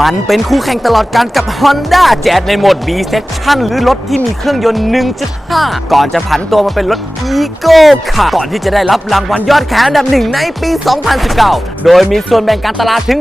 มันเป็นคู่แข่งตลอดการกับ Honda Jazz ในโหมด B Section หรือรถที่มีเครื่องยนต์ 1.5 ก่อนจะผันตัวมาเป็นรถ Eco ค่ะ ก่อนที่จะได้รับรางวัลยอดขายอันดับหนึ่งในปี 2019 โดยมีส่วนแบ่งการตลาดถึง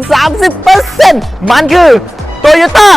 30%มันคือ Toyota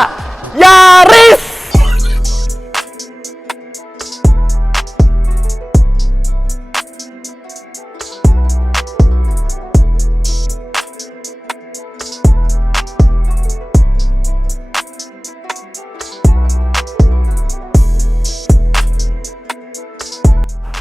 Yaris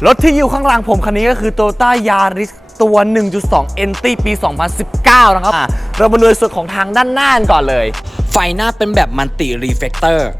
รถที่อยู่ข้างหลังผมคันนี้ก็คือ Toyota Yaris ตัว 1.2 NT ปี 2019 นะครับอะเรามาดูในส่วนของทางด้านหน้ากันก่อนเลย ไฟหน้าเป็นแบบมันติรีเฟกเตอร์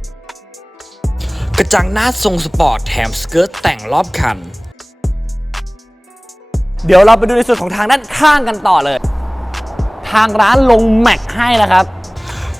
กระจังหน้าทรงสปอร์ตแถมสเกิร์ตแต่งรอบคัน เดี๋ยวเราไปดูในส่วนของทางด้านข้างกันต่อเลย ทางร้านลงแม็กให้นะครับ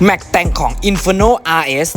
แม็กแต่งของ Inferno RS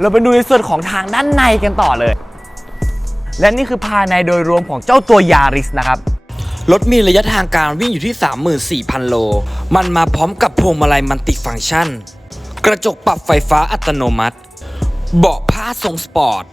เราไปดูในส่วนของทางด้านในกันต่อเลย และนี่คือภายในโดยรวมของเจ้าตัว Yaris นะครับรถมีระยะทางการวิ่งอยู่ที่ 34,000 โล มันมาพร้อมกับพวงมาลัยมันติฟังก์ชัน กระจกปรับไฟฟ้าอัตโนมัติ เบาะผ้าทรงสปอร์ต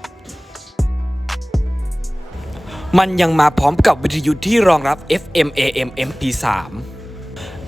มันยังมาพร้อมกับวิทยุที่รองรับ FM AM MP3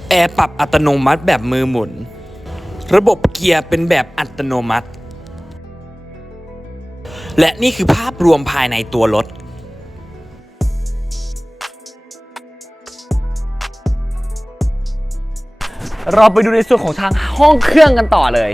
แอร์ปรับอัตโนมัติแบบมือหมุน ระบบเกียร์เป็นแบบอัตโนมัติ และนี่คือภาพรวมภายในตัวรถเราไปดูในส่วนของทางห้องเครื่องกันต่อเลย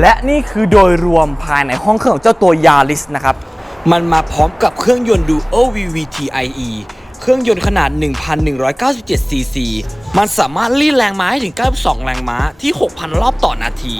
และนี่คือโดยรวมภายในห้องเครื่องของเจ้าตัว Yaris นะครับ มันมาพร้อมกับเครื่องยนต์ Dual VVT IE เครื่องยนต์ขนาด 1,197 cc มันสามารถรีดแรงม้าให้ถึง 92 แรงม้าที่ 6,000 รอบต่อนาที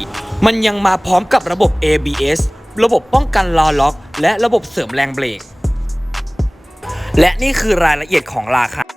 มันยังมาพร้อมกับระบบ ABS ระบบป้องกันล้อล็อก และระบบเสริมแรงเบรก และนี่คือรายละเอียดของราคา